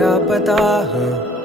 पता हाँ।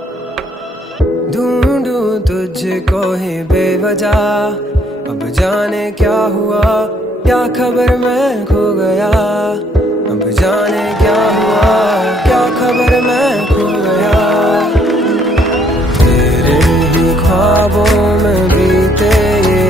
ढूंढू तुझको ही बेवजह। अब जाने क्या हुआ? क्या खबर मैं खो गया? अब जाने क्या हुआ? क्या खबर मैं खो गया? तेरे ही ख्वाबों में बीते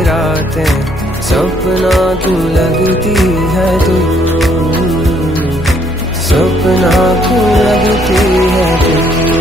रातें। सपना क्यों लगती है तू सपना क्यों लगती है तू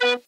आवाज़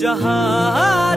जहाँ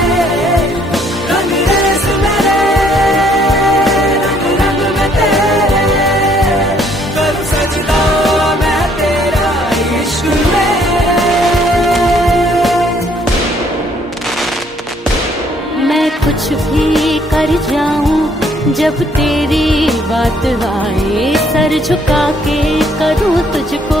कुछ भी कर जाऊँ जब तेरी बात आए सर झुका के करूँ तुझको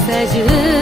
सजदा